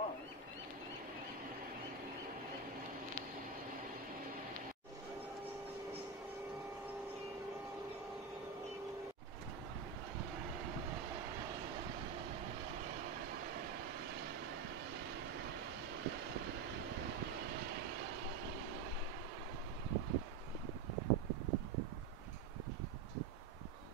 was.